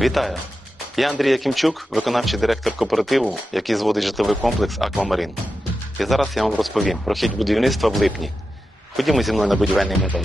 Вітаю! Я Андрій Якимчук, виконавчий директор кооперативу, який зводить житловий комплекс Аквамарин. І зараз я вам розповім про хід будівництва в липні. Ходімо зі мною на будівельний метод.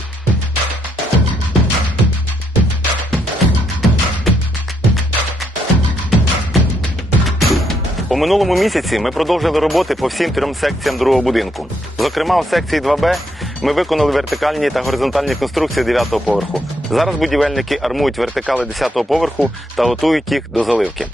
У минулому місяці ми продовжили роботи по всім трьом секціям другого будинку. Зокрема, у секції 2Б ми виконали вертикальні та горизонтальні конструкції 9-го поверху. Зараз будівельники армують вертикали 10-го поверху та готують їх до заливки.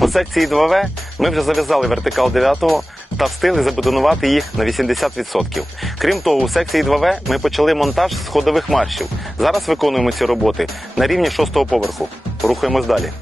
У секції 2В ми вже зав'язали вертикал 9-го та встигли забетонувати їх на 80%. Крім того, у секції 2В ми почали монтаж сходових маршів. Зараз виконуємо ці роботи на рівні 6-го поверху. Рухаємось далі.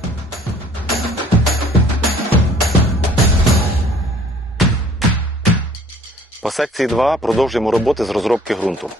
По секції 2 продовжуємо роботи з розробки ґрунту.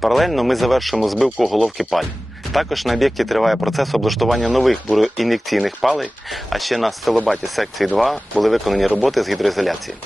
Паралельно ми завершуємо збивку головки паль. Також на об'єкті триває процес облаштування нових буроін'єкційних палей, а ще на стелобаті секції 2 були виконані роботи з гідроізоляції.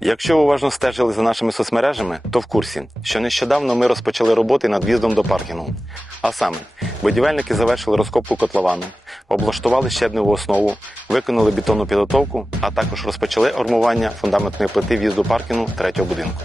Якщо уважно стежили за нашими соцмережами, то в курсі, що нещодавно ми розпочали роботи над в'їздом до паркінгу. А саме, будівельники завершили розкопку котловану, облаштували щебневу основу, виконали бетонну підготовку, а також розпочали армування фундаментної плити в'їзду паркінгу третього будинку.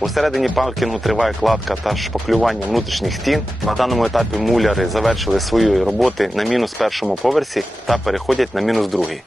Усередині паркінгу триває кладка та шпаклювання внутрішніх стін. На даному етапі муляри завершили свої роботи на мінус першому поверсі та переходять на мінус другий.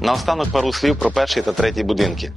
Наостанок пару слів про перший та третій будинки.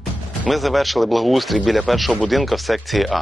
Ми завершили благоустрій біля першого будинка в секції А.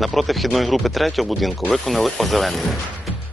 Напроти вхідної групи третього будинку виконали озеленення.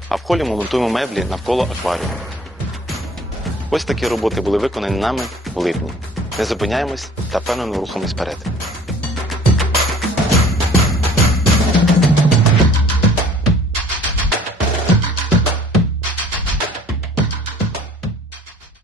А в холі монтуємо меблі навколо акваріуму. Ось такі роботи були виконані нами в липні. Не зупиняємось та впевнено рухаємось вперед.